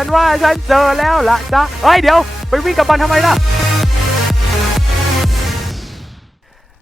ฉันว่าฉันเจอแล้วละจ้ะเฮ้ยเดี๋ยวไปวิ่งกับมันทำไมล่ะ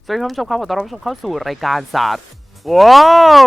สวัสดีท่านผู้ชมครับขอต้อนรับผู้ชมเข้าสู่รายการศาสตร์ว้าว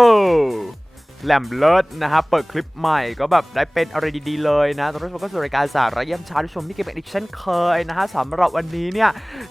แหลมเลิศนะฮะเปิดคลิปใหม่ก็แบบได้เป็นอะไรดีๆเลยนะตอนรับชมเข้าสู่รายการสาระเยี่ยมชาผู้ชมที่เก็บเป็นอีกเช่นเคยนะฮะสำหรับวันนี้เนี่ย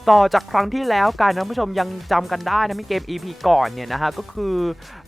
ต่อจากครั้งที่แล้วกันนะผู้ชมยังจำกันได้นะมีเกม EP ก่อนเนี่ยนะฮะก็คือ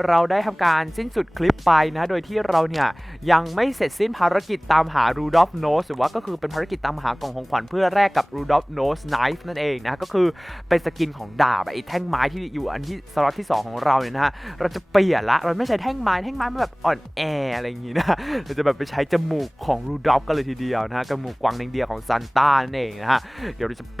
เราได้ทำการสิ้นสุดคลิปไปนะโดยที่เราเนี่ยยังไม่เสร็จสิ้นภารกิจตามหา Rudolph Nose หรือว่าก็คือเป็นภารกิจตามหากล่องของขวัญเพื่อแลกกับ Rudolph Nose Knife นั่นเองนะก็คือเป็นสกินของดาบไอ้แท่งไม้ที่อยู่อันที่สล็อตที่สองของเราเนี่ยนะฮะเราจะเปลี่ยนละเราไม่ใช้แท่งไม้แท่งไม้มันแบบอ่อนแออะไรอย่างงี้นะ เราจะแบบไปใช้จมูกของรูดอฟกันเลยทีเดียวนะฮะจมูกกวางแดงเดียของซันต้านั่นเองนะฮะ เดี๋ยวเราจะเป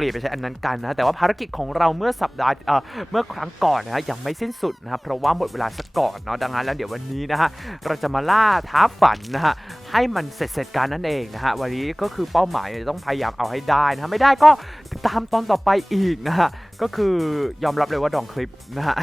ลี่ยนไปใช้อันนั้นกันนะ แต่ว่าภารกิจของเราเมื่อสัปดาห์เอ่อเมื่อครั้งก่อนนะฮะยังไม่สิ้นสุดนะครับ เพราะว่าหมดเวลาซะก่อนเนาะ ดังนั้นแล้วเดี๋ยววันนี้นะฮะเราจะมาล่าท้าฝันนะฮะให้มันเสร็จเสร็จกันนั่นเองนะฮะวันนี้ก็คือเป้าหมายเนี่ยต้องพยายามเอาให้ได้นะฮะไม่ได้ก็ติดตามตอนต่อไปอีกนะฮะ ก็คือยอมรับเลยว่าดองคลิปนะฮะ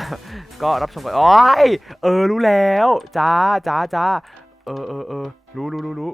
ก็รับชมกันโอ้ยเออรู้แล้วจ้าจ้าจ้าเออเออเออรู้รู้รู้รู้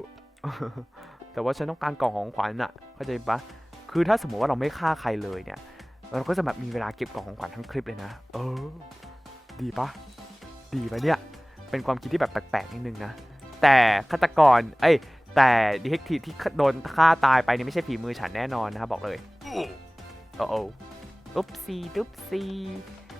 แต่ว่าฉันต้องการกล่องของขวัญอะเข้าใจปะคือถ้าสมมติว่าเราไม่ฆ่าใครเลยเนี่ย เราก็จะแบบมีเวลาเก็บกล่องของขวัญทั้งคลิปเลยนะ เออ ดีปะดีปะเนี่ย เป็นความคิดที่แบบแปลกๆนิดนึงนะ แต่ฆาตกร เอ้ย แต่ดีเทคทีฟที่โดนฆ่าตายไปนี่ไม่ใช่ฝีมือฉันแน่นอนนะครับบอกเลยโอ้โอุ๊บซีดุ๊บซี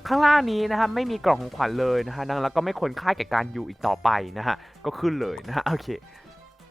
ข้างล่างนี้นะครับไม่มีกล่องของขวัญเลยนะฮะดังแล้วก็ไม่ควรค่าแก่การอยู่อีกต่อไปนะฮะก็ขึ้นเลยนะฮะโอเค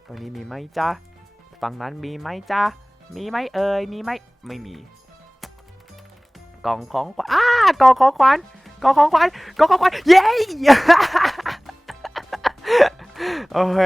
ตรงนี้มีไหมจ๊ะฝั่งนั้นมีไหมจ๊ะมีไหมเอ่ยมีไหมไม่มี กล่องของขวัญอ้ากล่องของขวัญกล่องของขวัญกล่องของขวัญเย้โอเค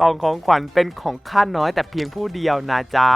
กล่องของขวัญเป็นของข้าน้อยแต่เพียงผู้เดียวนะจ๊ะ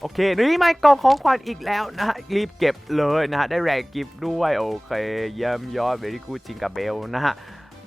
โอเค นี่ไม่กล่องของขวัญอีกแล้วนะฮะ รีบเก็บเลยนะฮะ ได้แรงกิฟต์ด้วย โอเค เยี่ยมยอดเบรี่กูจิงกับเบลนะฮะ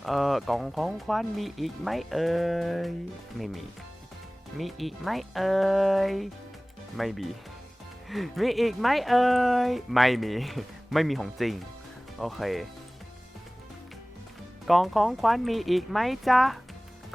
เอ่อ กล่องของขวัญมีอีกไหมเอ่ย ไม่มี มีอีกไหมเอ่ย ไม่มี มีอีกไหมเอ่ย ไม่มี ไม่มีของจริง โอเค กล่องของขวัญมีอีกไหมจ๊ะ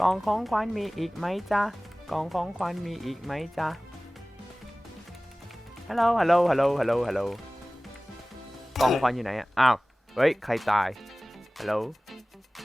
กล่องของขวัญมีอีกไหมจ๊ะ กล่องของขวัญมีอีกไหมจ๊ะ ฮัลโหล ฮัลโหล ฮัลโหล ฮัลโหล ฮัลโหลกล่องของขวัญอยู่ไหนอะ อ้าว เฮ้ย ใครตาย ฮัลโหล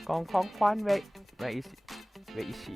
กล่องของขวัญ where where is where is she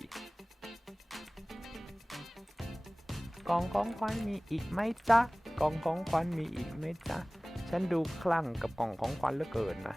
กล่องของขวัญมีอีกไหมจ๊ะกล่องของขวัญมีอีกไหมจ๊ะ ฉันดูคลั่งกับกล่องของขวัญเหลือเกินนะ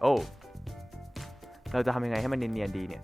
โอ้ เราจะทำยังไงให้มันเนียนๆดีเนี่ย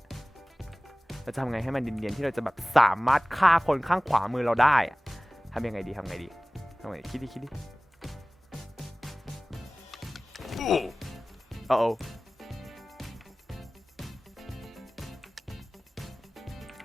เราจะทำยังไงให้มันเนียนๆที่เราจะแบบสามารถฆ่าคนข้างขวามือเราได้อะทำยังไงดีทำไงดีทำไงคิดดิคิดดิโอ้โอ้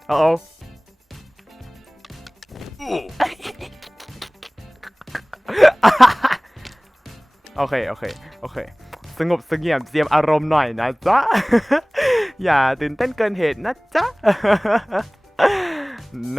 โอ้โอ้โอเค โอเค โอเค สงบเสงี่ยมเจียมอารมณ์หน่อยนะจ๊ะ อย่าตื่นเต้นเกินเหตุนะจ๊ะ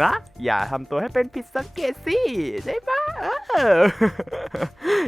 นะ อย่าทำตัวให้เป็นผิดสังเกตสิใช่ปะเออ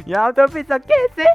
อย่าเอาตัวผิดสังเกตสิ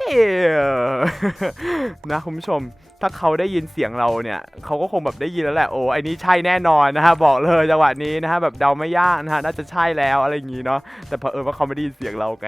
นะคุณผู้ชม ถ้าเขาได้ยินเสียงเราเนี่ย เขาก็คงแบบได้ยินแล้วแหละ โอ้ไอ้นี่ใช่แน่นอนนะฮะ บอกเลยจังหวะนี้นะฮะ แบบเดาไม่ยากนะฮะ น่าจะใช่แล้วอะไรอย่างงี้เนาะ แต่เผอิญว่าเขาไม่ได้ยินเสียงเราไง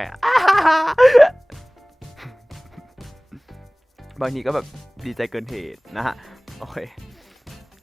บางทีก็แบบดีใจเกินเหตุนะฮะ โอเค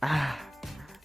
อ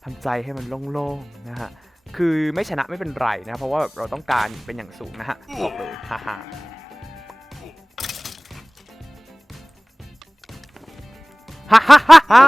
ทำใจให้มันโล่งๆนะฮะ คือไม่ชนะไม่เป็นไรนะ เพราะว่าแบบเราต้องการเป็นอย่างสูงนะฮะบอกเลยฮ่าฮ่าฮ่าฮ่าฮ่าฮ่า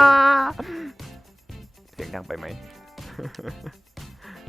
เสียงดังไปไหม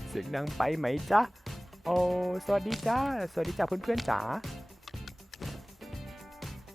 เสียงดังไปไหมจ๊ะ โอ้ สวัสดีจ้า สวัสดีจ้าเพื่อนๆจ๋า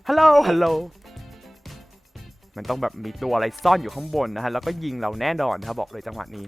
ฮัลโหล ฮัลโหล มันต้องแบบมีตัวอะไรซ่อนอยู่ข้างบนนะฮะแล้วก็ยิงเราแน่นอนนะครับบอกเลยจังหวะนี้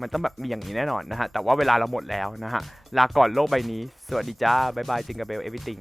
มันต้องแบบมีอย่างนี้แน่นอนนะฮะแต่ว่าเวลาเราหมดแล้วนะฮะลาก่อนโลกใบนี้ สวัสดีจ้าบายบายจิงกับเบลเอวิติง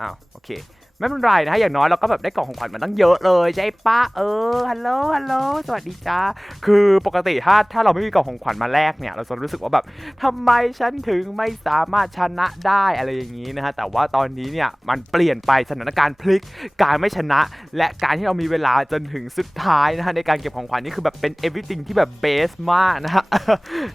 อ้าวโอเค ไม่เป็นไรนะฮะอย่างน้อยเราก็แบบได้กล่องของขวัญมาตั้งเยอะเลยใช่ปะเออฮัลโหลฮัลโหลสวัสดีจ้าคือปกติถ้าถ้าเราไม่มีกล่องของขวัญมาแลกเนี่ย เราจะรู้สึกว่าแบบทำไมฉันถึงไม่สามารถชนะได้อะไรอย่างนี้นะฮะแต่ว่าตอนนี้เนี่ยมันเปลี่ยนไปสถานการณ์พลิกการไม่ชนะ และการที่เรามีเวลาจนถึงสุดท้ายนะฮะในการเก็บของขวัญนี่คือแบบเป็น everything ที่แบบเบสมากนะฮะ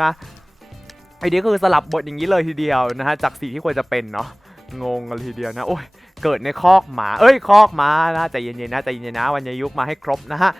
นะไอเดียก็คือสลับบทอย่างนี้เลยทีเดียวนะฮะจากสิ่งที่ควรจะเป็นเนาะ งงกันทีเดียวนะ โอ้ย เกิดในคอกหมา เอ้ย คอกหมานะใจเย็นๆนะใจเย็นๆนะ วันยายุกมาให้ครบนะฮะ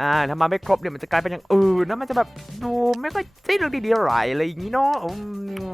อ่า ถ้ามาไม่ครบเนี่ยมันจะกลายเป็นอย่างอื่นนะ มันจะแบบดูไม่ค่อยใช่เรื่องดีๆอะไรอะไรอย่างงี้เนาะอื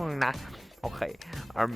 มนะ โอเคอืม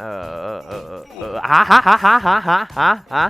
เออเออเออเออฮะฮะฮะฮะฮะฮะฮะฮะ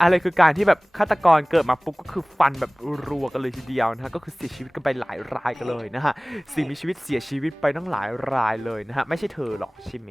อะไรคือการที่แบบฆาตกรเกิดมาปุ๊บก็คือฟันแบบรัวกันเลยทีเดียวนะฮะก็คือเสียชีวิตกันไปหลายรายกันเลยนะฮะสิ่งมีชีวิตเสียชีวิตไปตั้งหลายรายเลยนะฮะไม่ใช่เธอหรอกใช่ไหม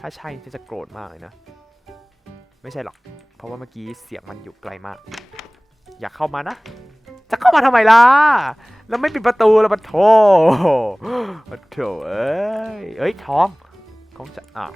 ถ้าใช่ฉันจะโกรธมากเลยนะ ไม่ใช่หรอก เพราะว่าเมื่อกี้เสียงมันอยู่ไกลมาก อยากเข้ามานะ จะเข้ามาทำไมล่ะ แล้วไม่ปิดประตูแล้วมันโถมันโถเอ้ยเอ้ยท้องของจะอะ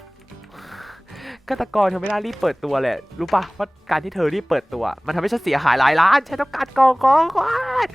ฆาตกรเธอไม่น่ารีบเปิดตัวเลยรู้ปะว่าการที่เธอรีบเปิดตัว มันทำให้ฉันเสียหายหลายล้านฉันต้องการกองกองขวัญ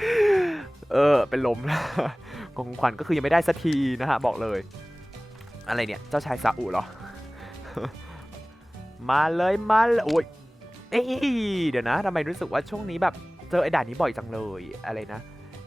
เออ เป็นลมกองของขวัญก็คือยังไม่ได้สักทีนะฮะ บอกเลย อะไรเนี่ย เจ้าชายซาอุเหรอ มาเลยมาเลยโอ้ยเอ้ยเดี๋ยวนะทำไมรู้สึกว่าช่วงนี้แบบเจอไอ้ด่านนี้บ่อยจังเลยอะไรนะ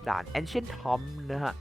ด่าน Ancient Tom นะฮะ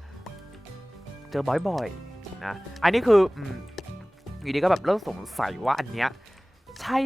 เจอบ่อยๆนะ อันนี้คืออืมอยู่ดีก็แบบเริ่มสงสัยว่าอันเนี้ยใช่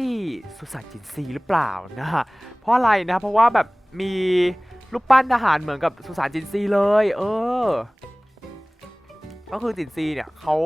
สุสานจินซีหรือเปล่านะฮะ เพราะอะไรนะ เพราะว่าแบบมีรูปปั้นทหารเหมือนกับสุสานจินซีเลย เออ ก็คือจินซีเนี่ยเขา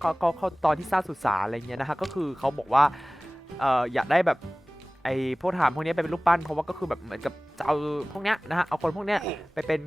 เขาเขาเขาตอนที่สร้างสุสานอะไรเงี้ยนะฮะก็คือเขาบอกว่าเอ่ออยากได้แบบไอ้พวกทหารพวกนี้ไปเป็นรูปปั้นเพราะว่าก็คือแบบเหมือนกับจะเอาพวกเนี้ยนะฮะเอาคนพวกเนี้ยไปเป็น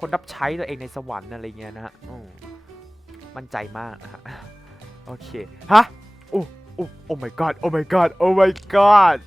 คนรับใช้ตัวเองในสวรรค์อะไรเงี้ยนะฮะมั่นใจมากนะฮะโอเคฮะโอ้โอ้โอ้ my god โอ้ my god โอ้ my god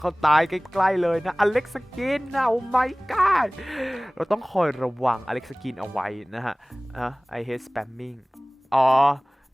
เขาตายใกล้ๆเลยนะอเล็กสกินนะโอ้ my god เราต้องคอยระวังอเล็กสกินเอาไว้นะฮะอะ I hate spamming อ๋อ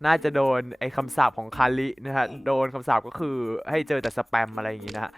น่าจะโดนไอ้คำสาปของคารินะฮะ โดนคำสาปก็คือให้เจอแต่สแปมอะไรอย่างงี้นะฮะ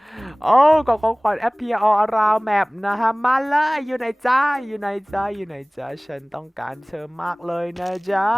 โอ้กล่องของขวัญ appear all around map นะฮะ มาเลยอยู่ไหนจ้า อยู่ไหนจ้า อยู่ไหนจ้า ฉันต้องการเธอมากเลยนะจ้า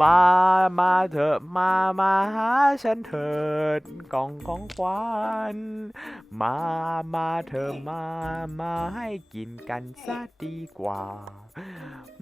มา มาเถอะ มา มาหาฉันเถิดกล่องของขวัญ มา มาเธอะมา มาให้กินกันซะดีกว่า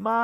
มา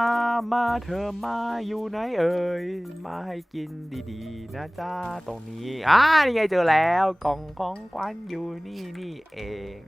มาเธอมาอยู่ไหนเอ่ย มาให้กินดีๆ นะจ้าตรงนี้ อ่านี่ไงเจอแล้วกล่องของขวัญอยู่นี่นี่เอง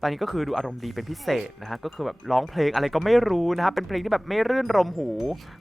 ตอนนี้ก็คือดูอารมณ์ดีเป็นพิเศษนะฮะ ก็คือแบบร้องเพลงอะไรก็ไม่รู้นะฮะ เป็นเพลงที่แบบไม่รื่นรมหู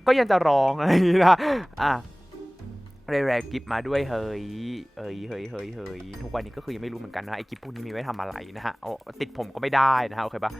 ก็ยังจะร้องอะไรนี้นะอะเรแรกิฟมาด้วยเฮ้ยเฮ้ยเฮ้ยเฮ้ยเฮ้ยทุกวันนี้ก็คือยังไม่รู้เหมือนกันนะไอ้กิฟพวกนี้มีไว้ทำอะไรนะฮะเอาติดผมก็ไม่ได้นะฮะโอเคปะ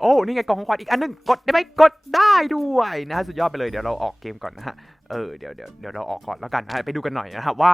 โอ้นี่ไงกล่องของขวัญอีกอันหนึงกดได้ไหมกดได้ด้วยนะฮะสุดยอดไปเลยเดี๋ยวเราออกเกมก่อนนะฮะเออเดี๋ยวเดี๋ยวเดี๋ยวเราออกก่อนแล้วกันนะฮะไปดูกันหน่อยนะฮะว่า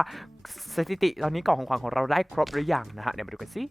สถิติตอนนี้กล่องของขวัญของเราได้ครบหรือยังนะฮะเดี๋ยวมาดูกันสิ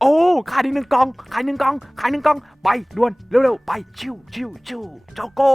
โอ้ขายหนึ่งกล่องขายหนึ่งกล่องขายหนึ่งกล่องไปด่วนเร็วๆไปชิวชิวชิวโจโก้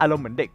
อารมณ์เหมือนเด็ก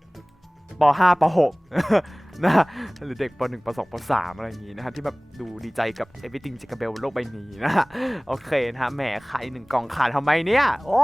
ป .5 ป .6 นะฮะหรือเด็กป .1 ป .2 ป .3 อะไรอย่างงี้นะฮะที่แบบดูดีใจกับ everything จิกาเบลบนโลกใบนี้นะฮะโอเคนะฮะแหมขายหนึ่งกล่องขาดทำไมเนี่ย โอ้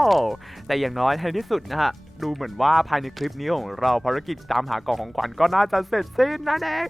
แต่อย่างน้อยในที่สุดนะฮะดูเหมือนว่าภายในคลิปนี้ของเราภารกิจตามหากล่องของขวัญก็น่าจะเสร็จสิ้นนั่นเอง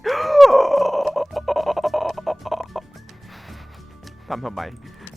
ทำทำไม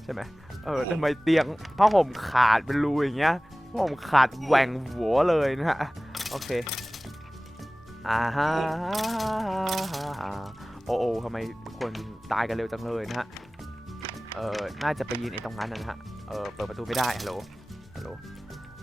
ใช่ไหมเออทำไมเตียงผ้าห่มขาดเป็นรูอย่างเงี้ยผ้าห่มขาดแหว่งหัวเลยนะฮะโอเค อ่าฮะโอ้โอ้ทำไมคนตายกันเร็วจังเลยนะฮะ เออน่าจะไปยืนไอ้ตรงนั้นนะฮะ เออเปิดประตูไม่ได้ ฮัลโหล ฮัลโหล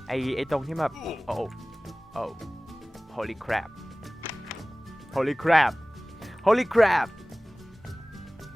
ไอ้ไอ้ตรงที่แบบโอ้โอ้ holy crap holy crap holy crap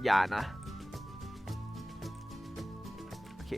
อย่านะ โอเค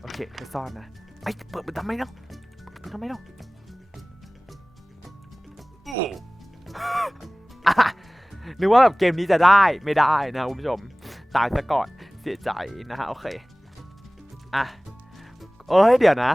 โอเคเธอซ่อนนะ ไอ้เปิดมันทำไมเนาะเปิดมันทำไมเนาะ นึกว่าแบบเกมนี้จะได้ไม่ได้นะคุณผู้ชม ตายซะก่อนเสียใจนะฮะโอเค อะ เอ้ยเดี๋ยวนะ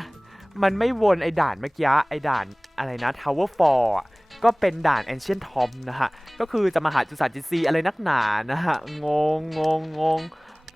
มันไม่วนไอ้ด่านเมื่อกี้ไอ้ด่านอะไรนะ Tower Fall ก็เป็นด่าน Ancient Tom นะฮะ ก็คือจะมาหาจุสานจิซีอะไรนักหนานะฮะ งงงงงง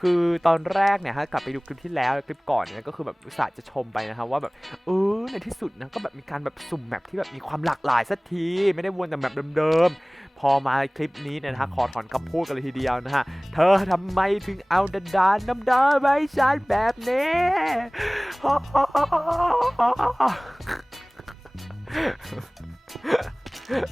คือตอนแรกเนี่ยฮะกลับไปดูคลิปที่แล้วคลิปก่อนเนี่ยก็คือแบบอุตส่าห์จะชมไปนะครับว่าแบบเออในที่สุดนะก็แบบมีการแบบสุ่มแมปที่แบบมีความหลากหลายสักทีไม่ได้วนแต่แมปเดิมๆ พอมาคลิปนี้เนี่ยนะฮะขอถอนคำพูดกันเลยทีเดียวนะฮะเธอทำไมถึงเอาดันดานน้ำดาไว้ฉันแบบนี้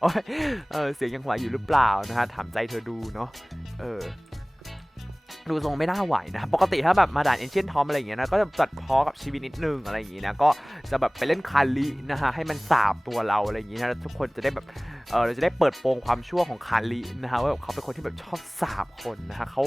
โอ้ยเออเสียงยังไหวอยู่หรือเปล่านะฮะถามใจเธอดูเนาะเออ ดูทรงไม่น่าไหวนะปกติถ้าแบบมาด่านเอเชียนทอมอะไรอย่างเงี้ยนะก็จะตัดพ้อกับชีวิตนิดนึงอะไรอย่างงี้นะก็จะแบบไปเล่นคารินะฮะให้มันสาบตัวเราอะไรอย่างงี้นะทุกคนจะได้แบบเออเราจะได้เปิดโปงความชั่วของคารินะฮะว่าแบบเขาเป็นคนที่แบบชอบสาบคนนะฮะเขา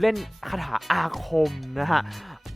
เล่นคาถาอาคมนะฮะ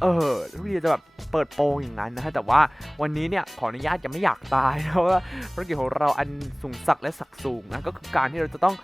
เออทุกทีจะแบบเปิดโปงอย่างนั้นนะฮะแต่ว่าวันนี้เนี่ยขออนุญาตยังไม่อยากตายนะเพราะว่าภารกิจของเราอันสูงสักและศักสูงนะก็คือการที่เราจะต้อง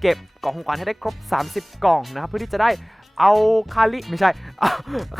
เก็บกล่องของขวัญให้ได้ครบ 30 กล่องนะครับเพื่อที่จะได้ เอาคาริไม่ใช่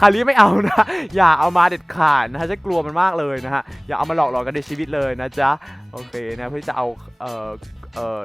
คาริไม่เอานะ อย่าเอามาเด็ดขาดนะฮะจะกลัวมันมากเลยนะฮะอย่าเอามาหลอกหลอนกันในชีวิตเลยนะจ๊ะโอเคนะเพื่อจะเอาเอ่อเอ่อ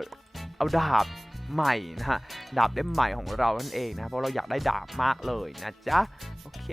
เอาดาบใหม่นะฮะดาบเล่มใหม่ของเรานั่นเองนะเพราะเราอยากได้ดาบมากเลยนะจ๊ะโอเค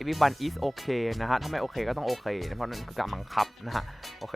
everyone is okay นะฮะถ้าไม่โอเคก็ต้องโอเคนะเพราะนั่นคือการบังคับนะฮะโอเค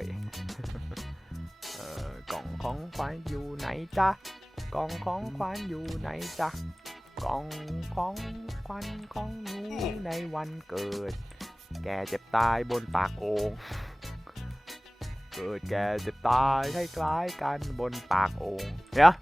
เอ่อกล่องของขวัญอยู่ไหนจ๊ะ กล่องของขวัญอยู่ไหนจ๊ะกล่องของขวัญของหนูในวันเกิด แกเจ็บตายบนปากโองเกิดแกเจ็บตายคล้ายๆกันบนปากโองเนี่ย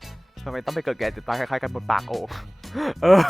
ทำไมต้องไปเกิดแกเจ็บตายคล้ายๆกันบนปากโองเออ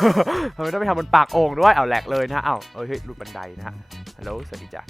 ทำไมต้องไปทำบนปากโอ่งด้วยเอาแหลกเลยนะเอาเอ้ยเฮ้ยหลุดบันไดนะฮะฮัลโหลสวัสดีจ้ะ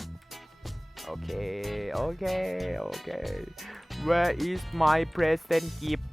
โอเค โอเค โอเค where is my present gift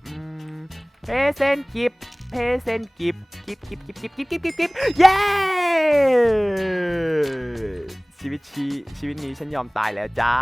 เพเซนกิบเพเซนกิบกิบกิบกิบกิบกิบกิบกิบกิบเย้ชีวิตชีชีวิตนี้ฉันยอมตายแล้วจ้า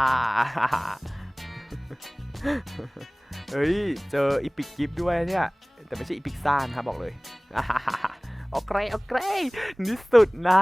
เฮ้ย เจออีพิกกิฟด้วยเนี่ย แต่ไม่ใช่อีพิกซ่านะครับบอกเลย โอเคโอเคนี่สุดนะ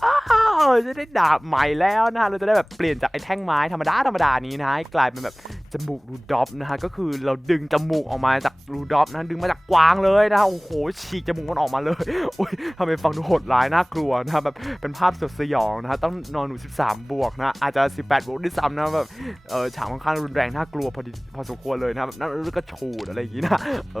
อ้าวจะได้ดาบใหม่แล้วนะเราจะได้แบบเปลี่ยนจากไอ้แท่งไม้ธรรมดาธรรมดานี้นะให้กลายเป็นแบบจมูกรูดอปนะฮะก็คือเราดึงจมูกออกมาจากรูดอปนะดึงมาจากกวางเลยนะโอ้โหฉีกจมูกมันออกมาเลยอุ้ยทำไมฟังดูโหดร้ายน่ากลัวนะแบบเป็นภาพสดสยองนะฮะต้องนอนหนู 13 บวกนะอาจจะ 18 บวกด้วยซ้ำนะแบบเออฉากค่อนข้างรุนแรงน่ากลัวพอดีพอสมควรเลยนะแบบนั่นแล้วก็ชูดอะไรอย่างงี้นะเอ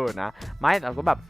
อนะไม่แต่ก็แบบ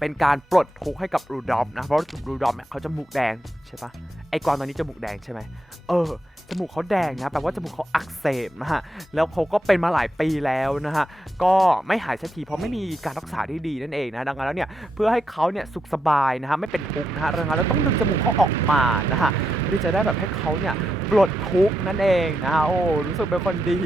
เป็นการปลดทุกข์ให้กับรูดอมนะเพราะรูดอมเนี่ยเขาจะมูกแดงใช่ปะไอ้กวางตอนนี้จะมูกแดงใช่ไหมเออ จมูกเขาแดงนะแปลว่าจมูกเขาอักเสบนะฮะแล้วเขาก็เป็นมาหลายปีแล้วนะฮะก็ไม่หายสักทีเพราะไม่มีการรักษาที่ดีนั่นเองนะดังนั้นแล้วเนี่ยเพื่อให้เขาเนี่ยสุขสบายนะฮะไม่เป็นทุกข์นะฮะดังนั้นแล้วต้องดึงจมูกเขาออกมานะฮะเพื่อจะได้แบบให้เขาเนี่ยปลดทุกข์นั่นเองนะฮะโอ้รู้สึกเป็นคนดี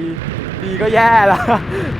ดีก็แย่ละ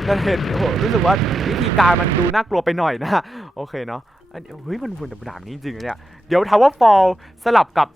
นั่นเห็นโอ้รู้สึกว่าวิธีการมันดูน่ากลัวไปหน่อยนะโอเคเนาะอันนี้เฮ้ยมันวนแต่ด่านนี้จริงๆนะเนี่ยเดี๋ยว Tower Fall สลับกับ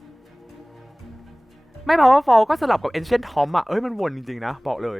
ไม่ Power Fall ก็สลับกับ Ancient Tom อะ เอ้ยมันวนจริงๆนะ บอกเลย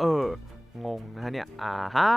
เออ งงนะฮะเนี่ย อ่าฮะ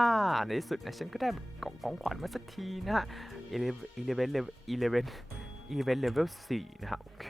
ในที่สุดนะฉันก็ได้กล่องของขวัญมาสักทีนะฮะ11 11 level 11 event level 4นะฮะ โอเค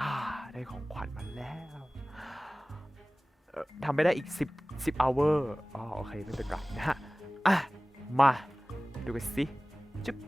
อ่า ได้ของขวัญมาแล้วเอ่อทำไปได้อีก 10 10 hour อ๋อ โอเค ไม่เป็นไรนะฮะ อะ มา ดูกันสิจึ๊บจึ๊บ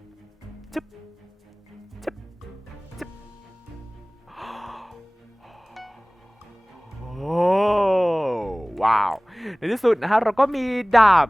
ว้าว ในที่สุดนะฮะเราก็มีดาบ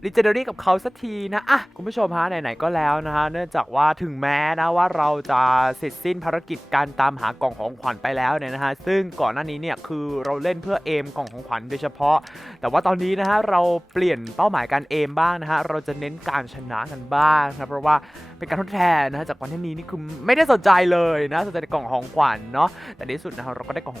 Legendary กับเขาสักทีนะอะคุณผู้ชมฮะไหนๆก็แล้วนะฮะเนื่องจากว่าถึงแม้นะว่าเราจะเสร็จสิ้นภารกิจการตามหากล่องของขวัญไปแล้วเนี่ยนะฮะซึ่งก่อนหน้านี้เนี่ยคือเราเล่นเพื่อเอมกล่องของขวัญโดยเฉพาะ แต่ว่าตอนนี้นะฮะเราเปลี่ยนเป้าหมายการเอมบ้างนะฮะเราจะเน้นการชนะกันบ้างนะเพราะว่าเป็นการทดแทนนะฮะจากวันที่นี้นี่คือไม่ได้สนใจเลยนะสนใจกล่องของขวัญเนาะแต่ในที่สุดนะฮะเราก็ได้กล่องข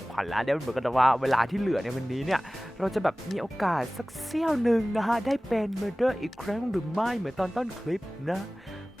องขวัญแล้วเดี๋ยวเหมือนกันว่าเวลาที่เหลือในวันนี้เนี่ยเราจะแบบมีโอกาสสักเสี้ยวหนึ่งนะฮะได้เป็น Murder อีกครั้งหรือไม่เหมือนตอนต้นคลิปนะ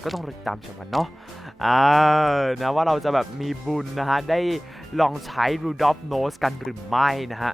ก็ต้องติดตามชมกันเนาะอ่านะว่าเราจะแบบมีบุญนะฮะ ได้ลองใช้ Rudolph Nose กันหรือไม่นะฮะ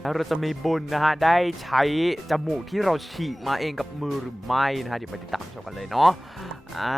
แล้วเราจะมีบุญนะฮะ ได้ใช้จมูกที่เราฉีกมาเองกับมือหรือไม่นะฮะ เดี๋ยวไปติดตามชมกันเลยเนาะอ่า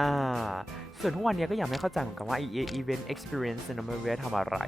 ส่วนทุกวันนี้ก็ยังไม่เข้าใจเหมือนกันว่า EA Event Experience เนี่ยมันไว้ทำอะไร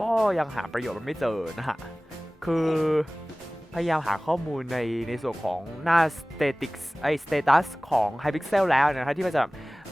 ก็ยังหาประโยชน์มันไม่เจอนะฮะ คือ พยายามหาข้อมูลในในส่วนของหน้า statics ไอ status ของ Hypixel แล้วนะฮะที่มันจะ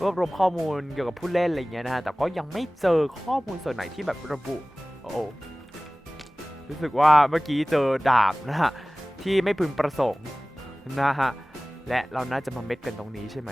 รวบรวมข้อมูลเกี่ยวกับผู้เล่นอะไรอย่างเงี้ยนะฮะแต่ก็ยังไม่เจอข้อมูลส่วนไหนที่แบบระบุโอ้รู้สึกว่าเมื่อกี้เจอดาบนะฮะที่ไม่พึงประสงค์นะฮะและเราน่าจะมาเม็ดกันตรงนี้ใช่ไหม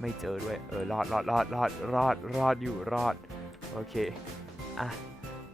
ไม่เจอด้วยเออรอดรอดรอดรอดรอดรอดอยู่รอดโอเคอะ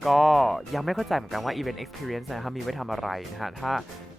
ก็ยังไม่เข้าใจเหมือนกันว่า Event Experience นะครับมีไว้ทำอะไรนะฮะ ถ้า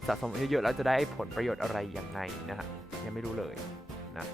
สะสมเยอะๆแล้วจะได้ผลประโยชน์อะไรยังไงนะฮะ ยังไม่รู้เลยนะ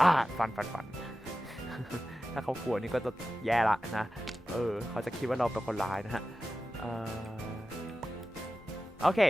อ่าฟันฟันฟัน ถ้าเขากลัวนี่ก็จะแย่ละนะ เออ เขาจะคิดว่าเราเป็นคนร้ายนะฮะออโอเค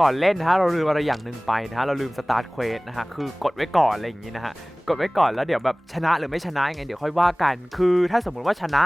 ก่อนเล่นนะฮะ เราลืมอะไรอย่างหนึ่งไปนะฮะ เราลืมสตาร์ทเควสนะฮะ คือกดไว้ก่อนอะไรอย่างงี้นะฮะ กดไว้ก่อนแล้วเดี๋ยวแบบชนะหรือไม่ชนะยังไงเดี๋ยวค่อยว่ากัน คือถ้าสมมุติว่าชนะ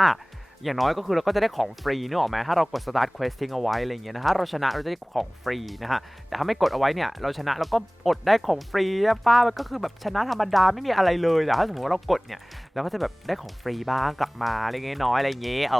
อย่างน้อยก็คือเราก็จะได้ของฟรีนึกออกไหมถ้าเรากด start quest ทิ้งเอาไว้อะไรเงี้ยนะฮะเราชนะเราจะได้ของฟรีนะฮะแต่ถ้าไม่กดเอาไว้เนี่ยเราชนะเราก็อดได้ของฟรีนะป้ามันก็คือแบบชนะธรรมดาไม่มีอะไรเลยแต่ถ้าสมมติว่าเรากดเนี่ยเราก็จะแบบได้ของฟรีบ้างกลับมาอะไรเงี้ยน้อยอะไรเงี้ยเอ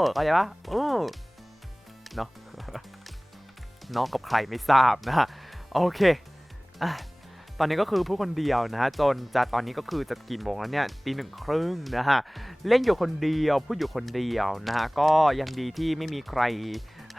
อเข้าใจปะเออเนาะน้องกับใครไม่ทราบนะฮะโอเคอะ ตอนนี้ก็คือผู้คนเดียวนะฮะจนจะตอนนี้ก็คือจะกี่โมงแล้วเนี่ยตีหนึ่งครึ่งนะฮะเล่นอยู่คนเดียวพูดอยู่คนเดียวนะฮะก็ยังดีที่ไม่มีใคร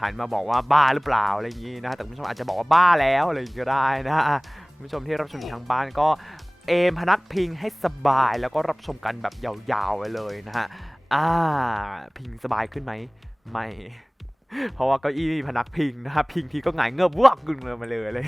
หันมาบอกว่าบ้าหรือเปล่าอะไรอย่างงี้นะฮะแต่คุณผู้ชมอาจจะบอกว่าบ้าแล้วอะไรก็ได้นะฮะอะคุณผู้ชมที่รับชมทางบ้านก็เอมพนักพิงให้สบายแล้วก็รับชมกันแบบยาวๆไปเลยนะฮะอ่าพิงสบายขึ้นไหมไม่ เพราะว่าเก้าอี้พนักพิงนะครับพิงทีก็หงายเงือบวกกึ่งเลยมาเลยเลย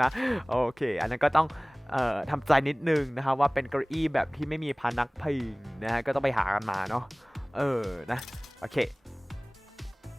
นะโอเค อันนั้นก็ต้องออทำใจนิดนึงนะครับว่าเป็นเก้าอี้แบบที่ไม่มีพนักพิงนะฮะก็ต้องไปหากันมาเนาะเออนะโอเค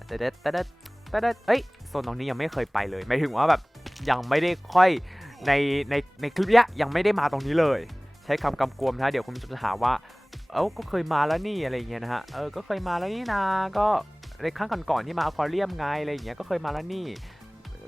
แต่เด็ดแต่เด็ดแต่เด็ดเอ้ยโซนตรงนี้ยังไม่เคยไปเลยหมายถึงว่าแบบยังไม่ได้ค่อยในในในคลิปเนี้ยยังไม่ได้มาตรงนี้เลย ใช้คำกำกวมนะเดี๋ยวคุณผู้ชมจะหาว่าเอ้าก็เคยมาแล้วนี่อะไรเงี้ยนะฮะเออก็เคยมาแล้วนี่นาก็ ในครั้งก่อนๆที่มาอควาเรียมไงอะไรอย่างเงี้ยก็เคยมาแล้วนี่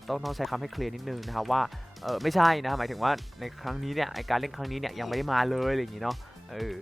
ต้องต้องใช้คำให้เคลียร์นิดนึงนะครับว่าเออไม่ใช่นะหมายถึงว่าในครั้งนี้เนี่ยไอการเล่นครั้งนี้เนี่ยยังไม่ได้มาเลยอะไรอย่างงี้เนาะเออ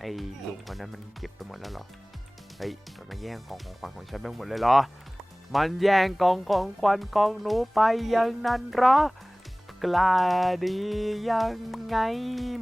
ไอลุงคนนั้นมันเก็บไปหมดแล้วเหรอเฮ้ยมันมาแย่งของของขวัญของฉันไปหมดเลยเหรอ มันแย่งกองของขวัญของหนูไปอย่างนั้นเหรอกล้าดียังไง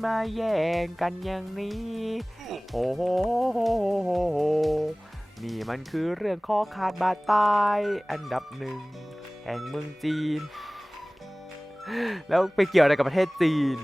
มาแย่งกันอย่างนี้โอ้โหโหโหโห นี่มันคือเรื่องข้อขาดบาดตายอันดับหนึ่งแห่งเมืองจีน แล้วไปเกี่ยวอะไรกับประเทศจีน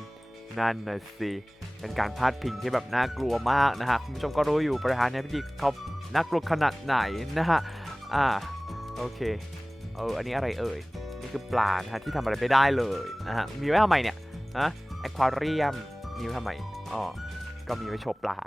นั่นน่ะสิเป็นการพาดพิงที่แบบน่ากลัวมากนะฮะคุณผู้ชมก็รู้อยู่ประธานาธิบดีเขาน่ากลัวขนาดไหนนะฮะอ่าโอเคเอออันนี้อะไรเอ่ยนี่คือปลานะฮะที่ทำอะไรไม่ได้เลยนะฮะมีไว้ทำไมเนี่ยนะแอควาเรียมมีไว้ทำไมอ๋อก็มีไว้โชว์ปลา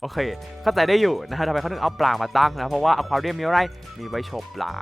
โอเค เข้าใจได้อยู่นะฮะทำไมเขาถึงเอาปลามาตั้งนะ เพราะว่าอควาเรียมมีอะไร มีไว้โชว์ปลา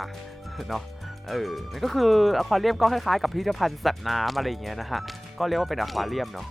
เนาะเออนั่นก็คืออควาเรียมก็คล้ายๆกับพิพิธภัณฑ์สัตว์น้ำอะไรอย่างเงี้ยนะฮะ ก็เรียกว่าเป็นอควาเรียมเนาะ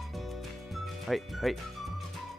เฮ้ยเฮ้ย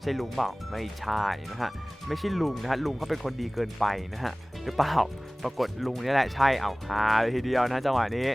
ใช่ลุงเปล่า ไม่ใช่นะฮะ ไม่ใช่ลุงนะฮะ ลุงเขาเป็นคนดีเกินไปนะฮะ หรือเปล่า ปรากฏลุงนี่แหละใช่ เอาหาเลยทีเดียวนะจังหวะนี้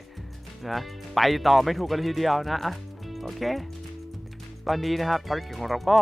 นะ ไปต่อไม่ถูกกันเลยทีเดียวนะอะโอเค ตอนนี้นะครับภารกิจของเราก็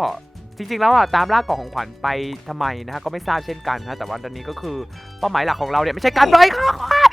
จริงๆแล้วอะตามล่ากล่องของขวัญไปทำไมนะฮะก็ไม่ทราบเช่นกันนะแต่ว่าตอนนี้ก็คือเป้าหมายหลักของเราเนี่ยไม่ใช่การปล่อยของขวัญ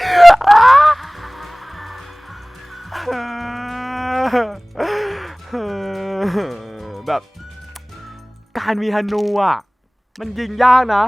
แบบการมีฮนูอะมันยิงยากนะ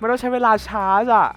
มันต้องใช้เวลาชาร์จอะ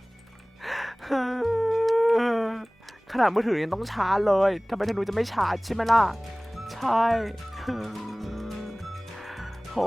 ขนาดมือถือยังต้องชาร์จเลยทำไมธนูจะไม่ชาร์จใช่ไหมล่ะ ใช่ โห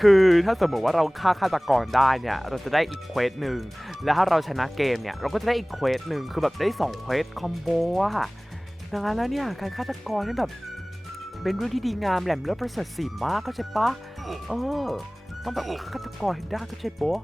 คือถ้าสมมติว่าเราฆ่าฆาตกรได้เนี่ย เราจะได้อีกเควสหนึ่งแล้วถ้าเราชนะเกมเนี่ย เราก็จะได้อีกเควสหนึ่งคือแบบได้2เควสคอมโบอะดังนั้นแล้วเนี่ยการฆาตกรนี่แบบเป็นเรื่องที่ดีงามแหลมเลิศประเสริฐสีมากเข้าใจปะเออ ต้องแบบฆาตกรให้ได้เข้าใจโป๊ะ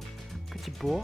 เข้าใจโป๊ะ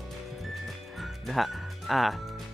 นะฮะอ่า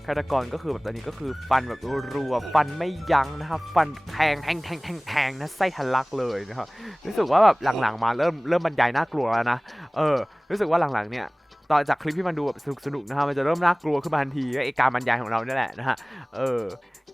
ฆาตกรก็คือแบบตอนนี้ก็คือฟันแบบรัวๆฟันไม่ยั้งนะครับ ฟันแทงแทงแทงแทงแทงนะไส้ทะลักเลยนะครับรู้สึกว่าแบบหลังๆมาเริ่มเริ่มบรรยายน่ากลัวแล้วนะเออ รู้สึกว่าหลังๆเนี่ยตอนจากคลิปที่มันดูแบบสนุกสนุกนะฮะมันจะเริ่มน่ากลัวขึ้นมาทันทีไอการบรรยายของเราเนี่ยแหละนะฮะเออ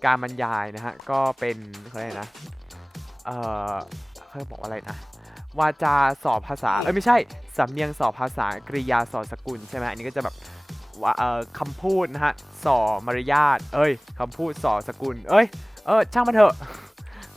การบรรยายนะฮะก็เป็นเขาเรียกนะเออเขาบอกอะไรนะวาจาสอบภาษาเอ้ยไม่ใช่สำเนียงสอบภาษากริยาสอบสกุลใช่ไหมอันนี้ก็จะแบบ คำพูดนะฮะสอมารยาท เอ้ยคำพูดสอสกุล เอ้ย เออช่างมันเถอะ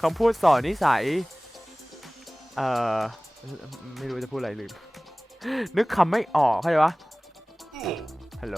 คำพูดสอนิสัย เอ่อ ไม่รู้จะพูดอะไรลืม นึกคำไม่ออกเข้าใจปะฮัลโหล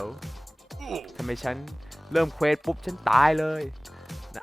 ทำไมฉันเริ่มเควสปุ๊บฉันตายเลย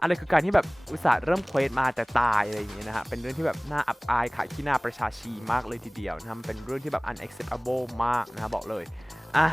อะไรคือการที่แบบอุตส่าห์เริ่มเควสมาแต่ตายอะไรอย่างเงี้ยนะฮะ เป็นเรื่องที่แบบน่าอับอายขายที่หน้าประชาชีมากเลยทีเดียวนะครับมันเป็นเรื่องที่แบบ unacceptable มากนะครับบอกเลย อะ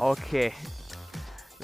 โอเค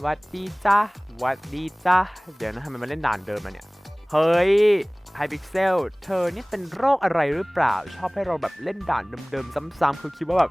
วัดดีจ้าวัดดีจ้าเดี๋ยวนะทำไมมันเล่นด่านเดิมมาเนี่ย เฮ้ยไฮพิกเซลเธอนี่เป็นโรคอะไรหรือเปล่า ชอบให้เราแบบเล่นด่านเดิมๆซ้ำๆคือคิดว่าแบบ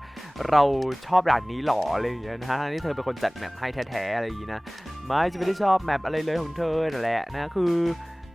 เราชอบด่านนี้หรออะไรอย่างเงี้ยนะฮะทั้งที่เธอเป็นคนจัดแมปให้แท้ๆอะไรอย่างงี้นะไม่จะไม่ได้ชอบแมปอะไรเลยของเธอนั่นแหละนะคือ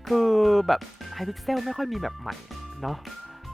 คือแบบไฮพิกเซลไม่ค่อยมีแมปใหม่เนาะ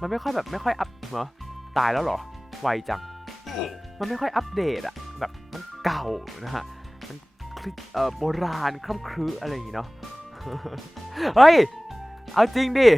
มันไม่ค่อยแบบไม่ค่อยอัพเหรอตายแล้วหรอไวจังมันไม่ค่อยอัปเดตอะแบบมัน เก่านะฮะมันคลิเอ่อโบราณคล่ำครึออะไรอย่างงี้เนาะเฮ้ย เอาจริงดิ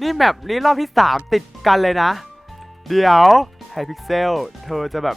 นี่แมปนี้รอบที่ 3 ติดกันเลยนะ เดี๋ยวไฮพิกเซลเธอจะแบบ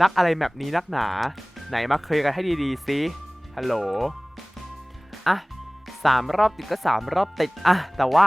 รักอะไรแมปนี้นักหนา ไหนมาเคลียร์กันให้ดีๆสิฮัลโหล อะสามรอบติดก็3รอบติด อะ แต่ว่า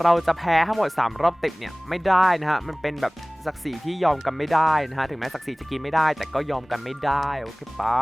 เราจะแพ้ทั้งหมด 3 รอบติดเนี่ยไม่ได้นะฮะมันเป็นแบบศักดิ์ศรีที่ยอมกันไม่ได้นะฮะถึงแม้ศักดิ์ศรีจะกินไม่ได้ แต่ก็ยอมกันไม่ได้โอเคปา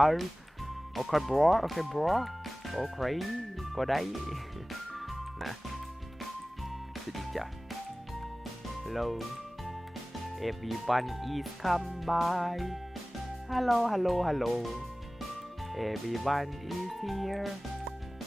โอเคบรอโอเคบรอโอเคก็ได้นะสวัสดีจ้ะ Hello everyone is come by Hello hello hello everyone is here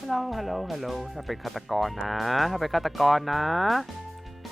Hello hello hello ถ้าเป็นฆาตกรนะ ถ้าเป็นฆาตกรนะ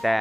แต่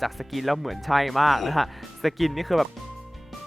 จากสกินแล้วเหมือนใช่มากนะฮะ สกินนี่คือแบบ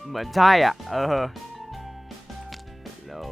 เหมือนใช่อะ เออแล้ว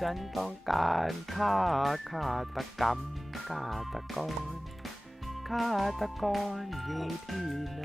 ฉันต้องการฆ่าฆาตกรรมฆาตกรฆาตกรอยู่ที่ไหน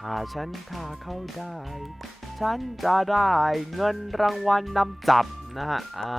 ถ้าฉันฆ่าเขาได้ ฉันจะได้เงินรางวัลนำจับ นะฮะ อ่า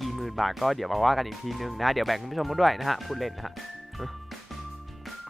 กี่หมื่นบาทก็เดี๋ยวมาว่ากันอีกทีนึงนะ เดี๋ยวแบ่งคุณผู้ชมมาด้วยนะฮะ พูดเล่นนะฮะ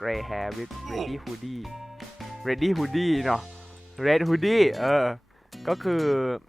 Grey hair with ready hoodie ready hoodie เนาะ red hoodie เออ ก็คือ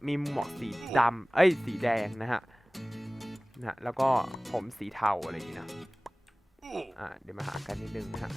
มีหมวกสีดำเอ้ย สีแดงนะฮะนะฮะแล้วก็ผมสีเทาอะไรอย่างงี้นะ อ่า เดี๋ยวมาหากันนิดนึงนะฮะ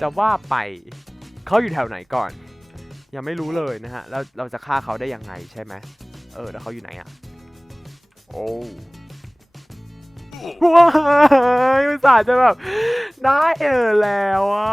จะว่าไปเขาอยู่แถวไหนก่อน ยังไม่รู้เลยนะฮะแล้วเราจะฆ่าเขาได้ยังไงใช่ไหมเออแล้วเขาอยู่ไหนอะโอ้ว้ายอุตส่าห์จะแบบ ได้เออแล้วอะ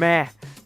แม่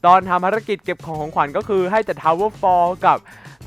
ตอนทำภารกิจเก็บของของขวัญก็คือให้แต่ Tower Fall กับ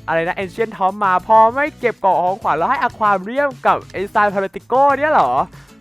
อะไรนะ Ancient Tom มา พอไม่เก็บกล่องของขวัญแล้วให้อควาเรียมกับไอซายพาราติโกเนี่ยเหรอ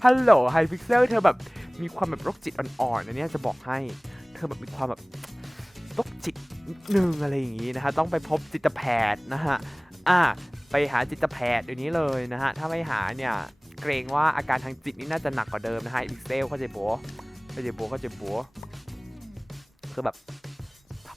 ฮัลโหลไฮพิกเซลเธอแบบมีความแบบโรคจิตอ่อนๆนะเนี่ยจะบอกให้ เธอแบบมีความแบบโรคจิตนึงอะไรอย่างงี้นะฮะ ต้องไปพบจิตแพทย์นะฮะ อะไปหาจิตแพทย์เดี๋ยวนี้เลยนะฮะ ถ้าไม่หาเนี่ย เกรงว่าอาการทางจิตนี่น่าจะหนักกว่าเดิมนะฮะพิกเซลเข้าใจปัวเข้าใจปัวเข้าใจปัวคือแบบ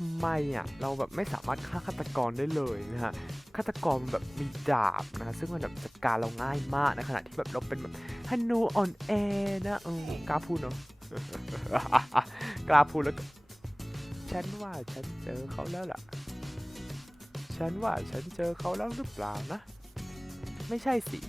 ำไมอะเราแบบไม่สามารถฆ่าฆาตกรได้เลยนะฮะฆาตกรมันแบบมีดาบนะะซึ่งมันแบบจัดการเราง่ายมากในขณะที่แบบเราเป็นแบบฮันนูอ่อนแอนะเออกล้าพูดเนาะกล้าพูดแล้วก็ฉันว่าฉันเจอเขาแล้วล่ะ ฉันว่าฉันเจอเขาแล้วหรือเปล่านะ ไม่ใช่สิ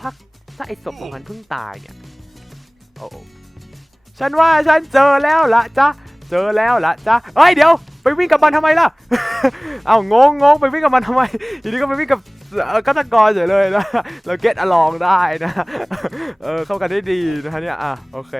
ถ้าถ้าไอศพของมันเพิ่งตายเนี่ย โอ้โอ้ฉันว่าฉันเจอแล้วล่ะจ้ะ เจอแล้วล่ะจ้ะเอ้ยเดี๋ยว ไปวิ่งกับมันทำไมล่ะ เอางงงงไปวิ่งกับมันทำไมทีนี้ก็ไปวิ่งกับเอ่อฆาตกรเฉยเลยนะ เราเก็ตอลองได้นะ เออเข้ากันได้ดีนะฮะเนี่ย อะโอเค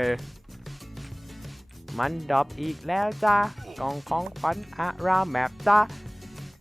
มันดรอปอีกแล้วจ้ากล่องของขวัญอารามแมปจ้า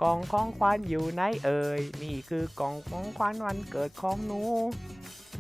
กล่องของขวัญอยู่ไหนเอ่ย นี่คือกล่องของขวัญวันเกิดของหนู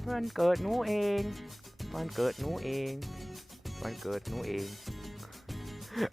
วันเกิดหนูเอง วันเกิดหนูเอง วันเกิดหนูเอง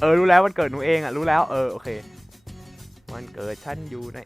เออรู้แล้ววันเกิดหนูเองอะรู้แล้วเออโอเควันเกิดฉันอยู่ใน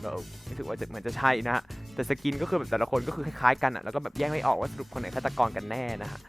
เออรู้สึกว่าจะเหมือนจะใช่นะฮะแต่สกินก็คือแบบแต่ละคนก็คือคล้ายๆกันอะแล้วก็แบบแยกไม่ออกว่าสรุปคนไหนฆาตกรกันแน่นะฮะ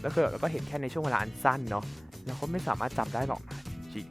แล้วคือเราก็เห็นแค่ในช่วงเวลาอันสั้นเนาะเราก็ไม่สามารถจำได้หรอกนะจริง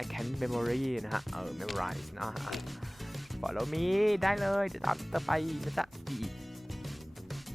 I can can memory นะฮะเออ memorize นะฮะ follow me ได้เลยจะตามต่อไปนะจ๊ะอี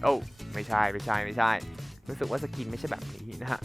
โอ้ไม่ใช่ไม่ใช่ไม่ใช่รู้สึกว่าสกินไม่ใช่แบบนี้นะฮะ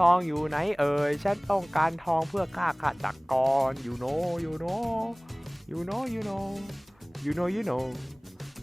ทองอยู่ไหนเอ่ยฉันต้องการทองเพื่อฆ่าขาจากร you know you know you know you know you know you know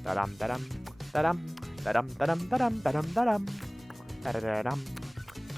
ตะดำตะดำตะดำตะดำตะดำตะดำตะดำตะดำตะดำ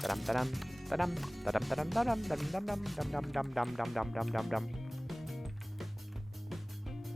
ตะดำตะดำตะดำตะดำตะดำตะดำตะดำตะดำตะดำดำดำดำดำดำดำดำดำดำ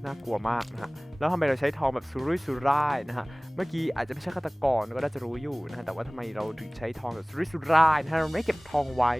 น่ากลัวมากนะฮะ แล้วทำไมเราใช้ทองแบบสุรุ่ยสุร่ายนะฮะ เมื่อกี้อาจจะไม่ใช่ฆาตกรก็น่าจะรู้อยู่นะฮะแต่ว่าทำไมเราถึงใช้ทองแบบสุรุ่ยสุร่ายนะฮะเราไม่เก็บทองไว้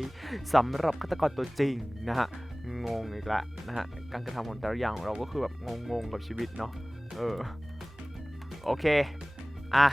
สำหรับฆาตกรตัวจริงนะฮะงงอีกล้วนะฮะการกระทำของแต่ละอย่างของเราก็คือแบบงงๆกับชีวิตเนาะเออโอเคอะ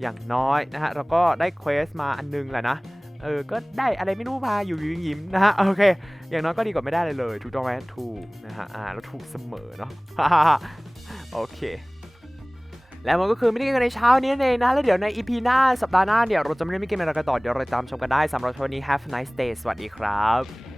อย่างน้อยนะฮะเราก็ได้เควสมาอันนึงแหละนะเออ ก็ได้อะไรไม่รู้มาอยู่ยิ้มยิ้มนะฮะ โอเค อย่างน้อยก็ดีกว่าไม่ได้เลยเลย ถูกต้องไหมถูกนะฮะ อ่า แล้วถูกเสมอเนาะ โอเค แล้วมันก็คือมินิเกมในเช้านี้นั่นเองนะ แล้วเดี๋ยวใน EP หน้าสัปดาห์หน้าเนี่ยเราจะไม่ได้มินิเกมอะไรกันต่อเดี๋ยวเราตามชมกันได้สำหรับวันนี้ Have a nice day สวัสดีครับ